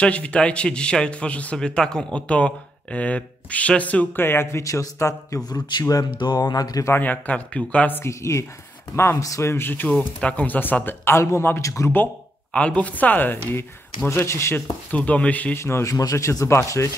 Cześć, witajcie. Dzisiaj otworzę sobie taką oto e, przesyłkę. Jak wiecie, ostatnio wróciłem do nagrywania kart piłkarskich i mam w swoim życiu taką zasadę: albo ma być grubo, albo wcale. I możecie się tu domyślić, no już możecie zobaczyć,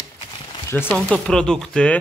że są to produkty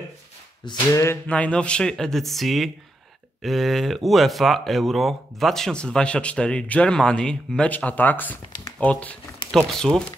z najnowszej edycji e, UEFA Euro 2024 Germany Match Attacks od Topsów.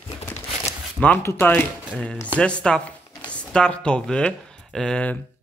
Mam tutaj e, zestaw startowy. E,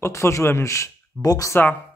Otworzyłem już boksa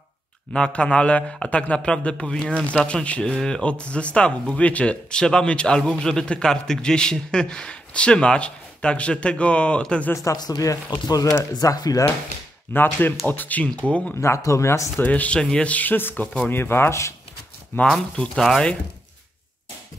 na kanale, a tak naprawdę powinienem zacząć e, od zestawu, bo wiecie, trzeba mieć album, żeby te karty gdzieś trzymać. Także tego, ten zestaw sobie otworzę za chwilę na tym odcinku. Natomiast to jeszcze nie jest wszystko, ponieważ mam tutaj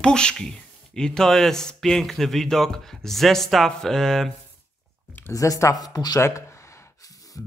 puszki. I to jest piękny widok. Zestaw, e, zestaw puszek,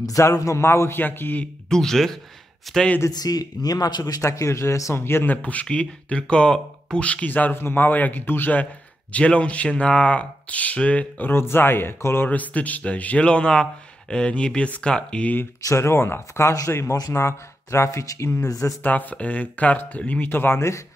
zarówno małych, jak i dużych. W tej edycji nie ma czegoś takiego, że są jedne puszki, tylko puszki zarówno małe, jak i duże dzielą się na trzy rodzaje kolorystyczne: zielona, e, niebieska i czerwona. W każdej można trafić inny zestaw e, kart limitowanych.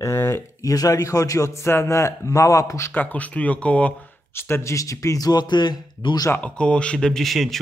E, Jeżeli chodzi o cenę, mała puszka kosztuje około 45 zł, duża około 70.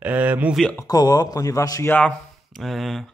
E, Mówię około, ponieważ ja e,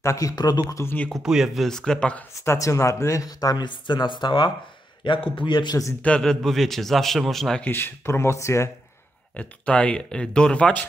takich produktów nie kupuję w sklepach stacjonarnych, tam jest cena stała. Ja kupuję przez internet, bo wiecie, zawsze można jakieś promocje tutaj dorwać.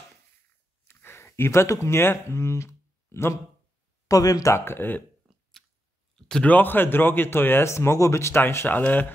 I według mnie, mm, no powiem tak, trochę drogie to jest, mogło być tańsze, ale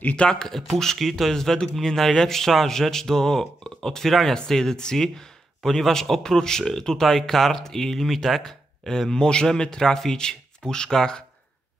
i tak puszki to jest według mnie najlepsza rzecz do otwierania z tej edycji, ponieważ oprócz tutaj kart i limitek y, możemy trafić w puszkach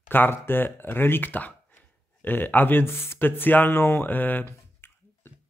kartę relikta. Y, A więc specjalną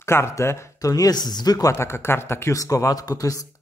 kartę. To nie jest zwykła taka karta kioskowa, tylko to jest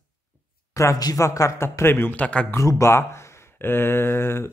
prawdziwa karta premium, taka gruba. Yy,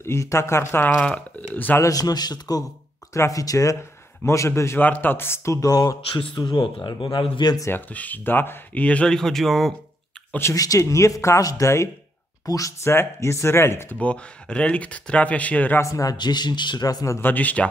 I ta karta, w zależności od kogo traficie, może być warta od 100 do 300 zł, albo nawet więcej, jak ktoś da. I jeżeli chodzi o. Oczywiście nie w każdej puszce jest relikt, bo relikt trafia się raz na 10 czy raz na 20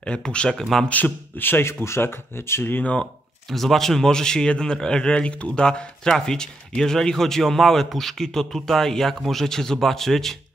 e, puszek. Mam 3, 6 puszek, czyli no. Zobaczymy, może się jeden re- relikt uda trafić. Jeżeli chodzi o małe puszki, to tutaj, jak możecie zobaczyć,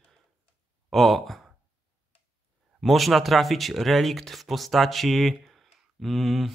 o, można trafić relikt w postaci mm,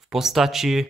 w postaci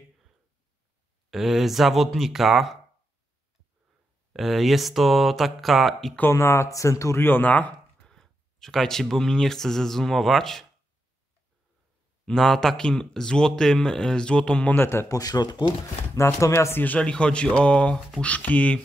y, zawodnika. Y, jest to taka ikona Centuriona. Czekajcie, bo mi nie chce zezumować. Na takim złotym, y, złotą monetę po środku. Natomiast jeżeli chodzi o puszki,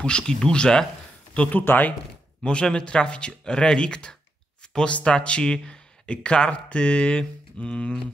puszki duże, to tutaj możemy trafić relikt w postaci karty mm,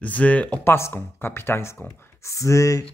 z opaską kapitańską, z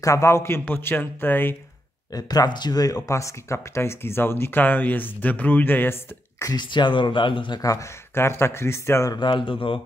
kawałkiem pociętej e, prawdziwej opaski kapitańskiej zawodnika. Jest De Bruyne, jest Cristiano Ronaldo, taka karta Cristiano Ronaldo, no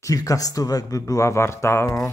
kilka stówek by była warta. No.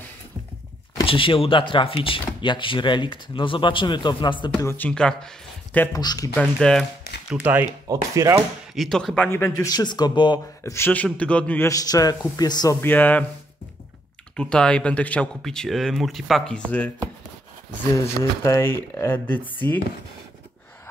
Czy się uda trafić jakiś relikt? No zobaczymy to w następnych odcinkach. Te puszki będę tutaj otwierał i to chyba nie będzie wszystko, bo w przyszłym tygodniu jeszcze kupię sobie tutaj będę chciał kupić y, multipaki z, z, z tej edycji.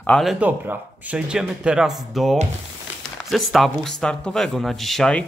Ale dobra, przejdziemy teraz do zestawu startowego na dzisiaj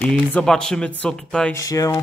i zobaczymy co tutaj się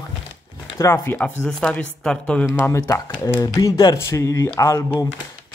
trafi. A w zestawie startowym mamy tak, e, binder, czyli album,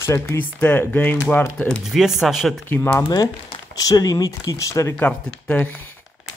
checklistę Game Guard, dwie saszetki mamy, trzy limitki, cztery karty tech,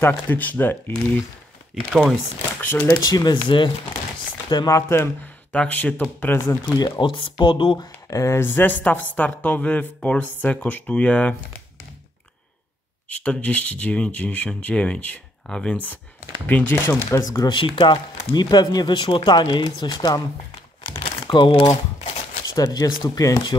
taktyczne i, i coins. Także lecimy z, z tematem. Tak się to prezentuje od spodu. E, Zestaw startowy w Polsce kosztuje 49,99, a więc 50 bez grosika. Mi pewnie wyszło taniej, coś tam koło 45,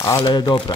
ale dobra.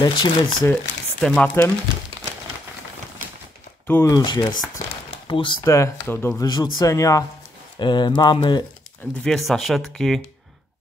Lecimy z, z tematem. Tu już jest puste, to do wyrzucenia. E, mamy dwie saszetki,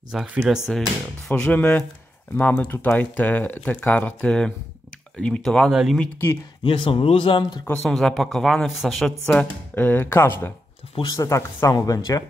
za chwilę sobie otworzymy. Mamy tutaj te, te karty limitowane. Limitki nie są luzem, tylko są zapakowane w saszetce yy, każde. W puszce tak samo będzie.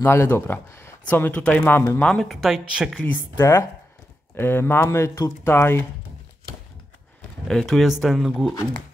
No ale dobra. Co my tutaj mamy? Mamy tutaj checklistę. Yy, mamy tutaj yy, tu jest ten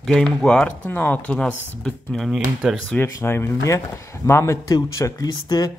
Game Guard. No to nas zbytnio nie interesuje, przynajmniej mnie. Mamy tył checklisty.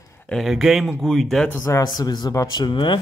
Game Guide, to zaraz sobie zobaczymy.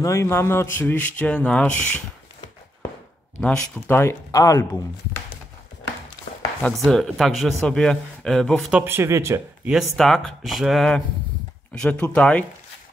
No i mamy oczywiście nasz nasz tutaj album. Także, także sobie, e, bo w topsie wiecie, jest tak, że, że tutaj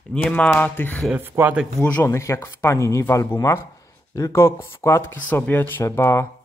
nie ma tych e, wkładek włożonych jak w panini w albumach, tylko wkładki sobie trzeba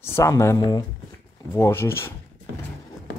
samemu włożyć.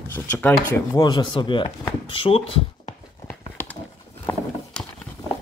Że czekajcie, włożę sobie przód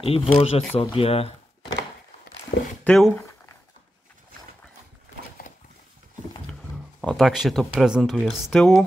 i włożę sobie tył O tak się to prezentuje z tyłu.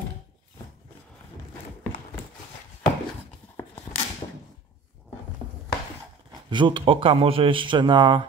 Rzut oka może jeszcze na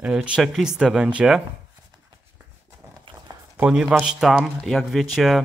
e, checklistę będzie. Ponieważ tam, jak wiecie,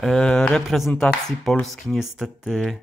e, reprezentacji Polski niestety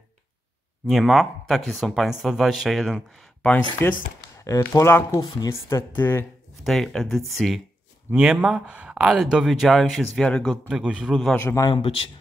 nie ma. Takie są państwa, 21 państw jest. E, Polaków niestety w tej edycji nie ma, ale dowiedziałem się z wiarygodnego źródła, że mają być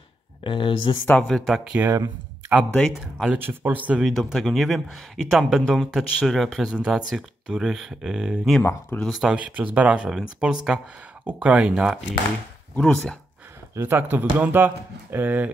zestawy takie update, ale czy w Polsce wyjdą tego nie wiem. I tam będą te trzy reprezentacje, których e, nie ma, które dostały się przez baraża, więc Polska, Ukraina i Gruzja. Że tak to wygląda. E,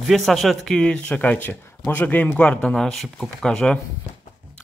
dwie saszetki, czekajcie. Może Game Guarda na szybko pokażę,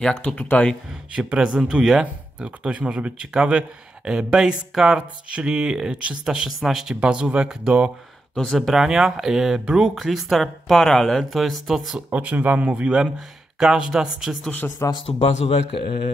jak to tutaj się prezentuje. Ktoś może być ciekawy. E, base card, czyli 316 e, bazówek do, do zebrania. E, Blue Crystal Parallel to jest to, co, o czym Wam mówiłem. Każda z 316 bazówek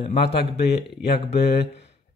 ma tak by, jakby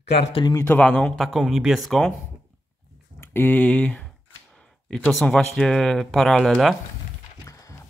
kartę limitowaną, taką niebieską. I, I to są właśnie paralele.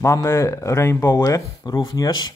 Mamy rainbowy również.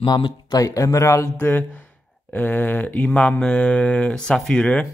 Mamy tutaj emeraldy, i mamy safiry.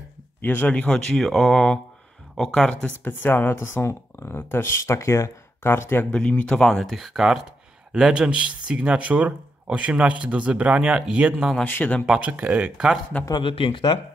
Jeżeli chodzi o, o karty specjalne, to są e, też takie karty jakby limitowane tych kart. Legend Signature 18 do zebrania, jedna na 7 paczek e, kart, naprawdę piękne.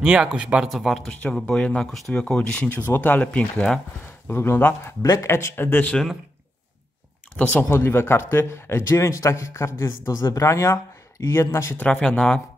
Nie jakoś bardzo wartościowe, bo jedna kosztuje około 10 zł, ale piękne to wygląda. Black Edge Edition to są chodliwe karty. 9 e, takich kart jest do zebrania i jedna się trafia na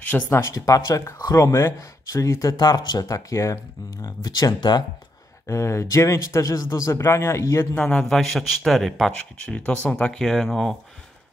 16 paczek. Chromy, czyli te tarcze takie mm, wycięte. 9 e, też jest do zebrania i jedna na 24 paczki, czyli to są takie no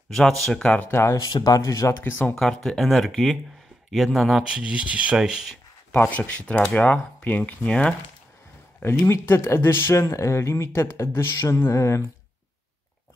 rzadsze karty, a jeszcze bardziej rzadkie są karty energii. Jedna na 36 paczek się trafia, pięknie. Limited Edition, e, Limited Edition e,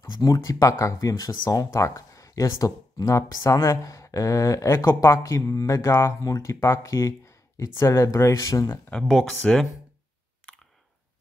w multipakach wiem, że są, tak. Jest to napisane. E, Ekopaki, Mega Multipaki i Celebration Boxy.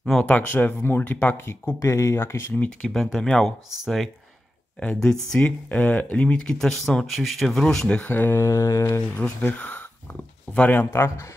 No także w multipaki kupię i jakieś limitki będę miał z tej edycji. E, limitki też są oczywiście w różnych, e, w różnych wariantach.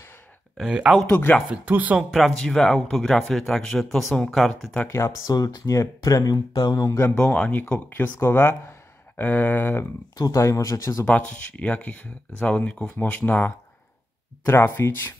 Autografy. Tu są prawdziwe autografy, także to są karty takie absolutnie premium pełną gębą, a nie kioskowe. E, tutaj możecie zobaczyć, jakich zawodników można trafić.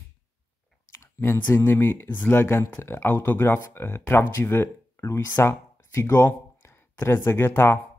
Między innymi z legend autograf e, prawdziwy Luisa Figo, Trezegeta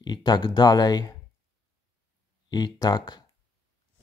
i tak dalej. I tak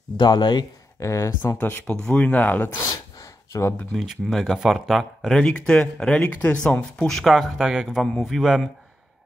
dalej. E, są też podwójne, ale też trzeba by mieć mega farta. Relikty. Relikty są w puszkach, tak jak Wam mówiłem.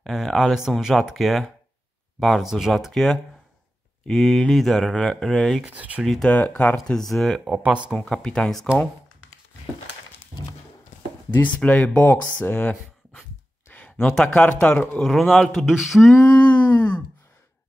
E, ale są rzadkie, bardzo rzadkie. I Leader Relict, czyli te karty z opaską kapitańską. Display Box. E, no ta karta Ronaldo de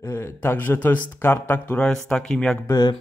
e, Także to jest karta, która jest takim jakby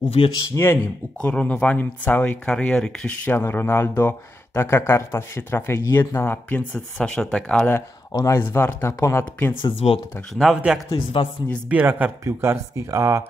uwiecznieniem, ukoronowaniem całej kariery Cristiano Ronaldo. Taka karta się trafia jedna na 500 saszetek, ale ona jest warta ponad 500 zł. Także nawet jak ktoś z Was nie zbiera kart piłkarskich, a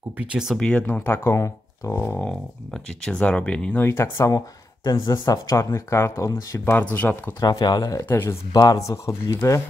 kupicie sobie jedną taką, to będziecie zarobieni. No i tak samo ten zestaw czarnych kart, on się bardzo rzadko trafia, ale też jest bardzo chodliwy.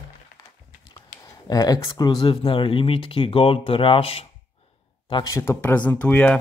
E, ekskluzywne limitki Gold Rush. Tak się to prezentuje.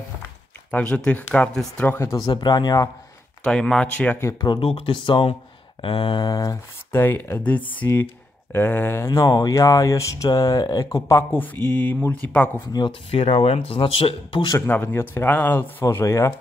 Także tych kart jest trochę do zebrania. Tutaj macie jakie produkty są e, w tej edycji. E, no, ja jeszcze ekopaków i multipaków nie otwierałem. To znaczy puszek nawet nie otwierałem, ale otworzę je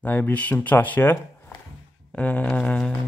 w najbliższym czasie.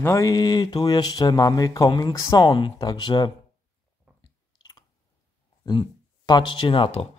No i tu jeszcze mamy Coming Son, także Patrzcie na to.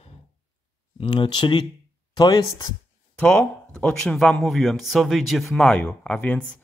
Czyli to jest to, o czym Wam mówiłem, co wyjdzie w maju, a więc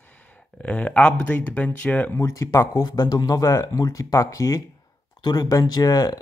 e, update będzie multipaków, będą nowe multipaki, w których będzie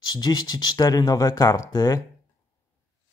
34 nowe karty,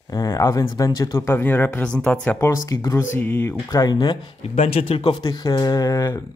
e, a więc będzie tu pewnie reprezentacja Polski, Gruzji i Ukrainy i będzie tylko w tych e,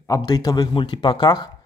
update'owych multipakach.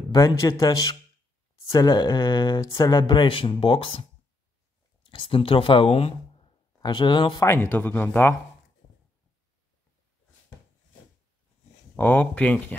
Będzie też cele, Celebration Box z tym trofeum. Także no fajnie to wygląda. O, pięknie.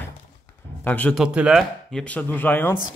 Także to tyle. Nie przedłużając,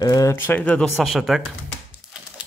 yy, przejdę do saszetek.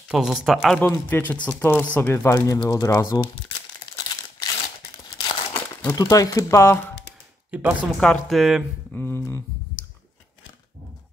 To zosta... Albo wiecie co, to sobie walniemy od razu. No tutaj chyba chyba są karty mm,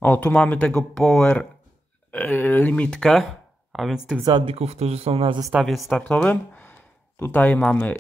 o, tu mamy tego power e, limitkę, a więc tych zadników, którzy są na zestawie startowym. Tutaj mamy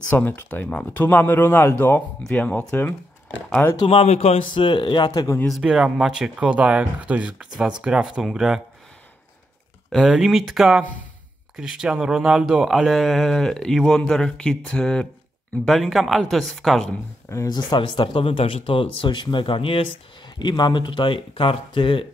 co my tutaj mamy? Tu mamy Ronaldo, wiem o tym. Ale tu mamy końcy, ja tego nie zbieram, macie koda, jak ktoś z Was gra w tą grę. E, limitka Cristiano Ronaldo, ale i Wonder Kid e, Bellingham, ale to jest w każdym zestawie startowym, także to coś mega nie jest. I mamy tutaj karty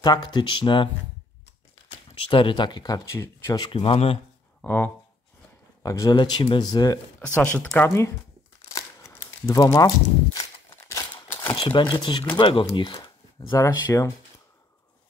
taktyczne. Cztery takie karci cioszki mamy. O. Także lecimy z saszetkami. Dwoma. I czy będzie coś grubego w nich? Zaraz się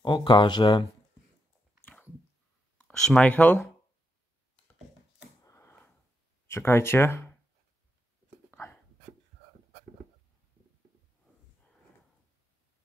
okaże. Schmeichel. Czekajcie.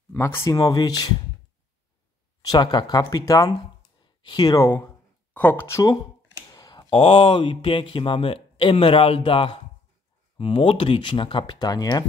Maksimowicz, Czaka Kapitan, Hero Kokczu. O, i pięknie mamy Emeralda Modric na kapitanie.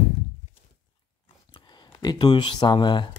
I tu już same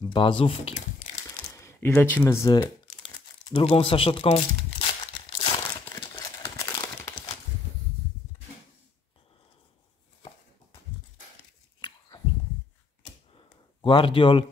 bazówki. I lecimy z drugą saszetką. Guardiol,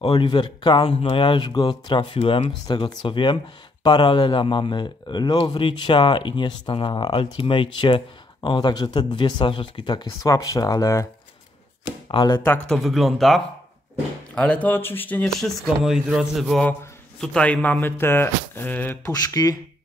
Oliver Kahn, no ja już go trafiłem, z tego co wiem. Paralela mamy Lovricia, Iniesta na Ultimate. O, także te dwie saszetki takie słabsze, ale, ale tak to wygląda. Ale to oczywiście nie wszystko, moi drodzy, bo tutaj mamy te y, puszki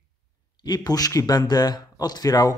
i puszki będę otwierał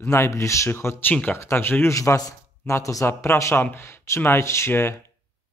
w najbliższych odcinkach. Także już Was na to zapraszam. Trzymajcie się.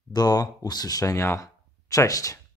Do usłyszenia. Cześć.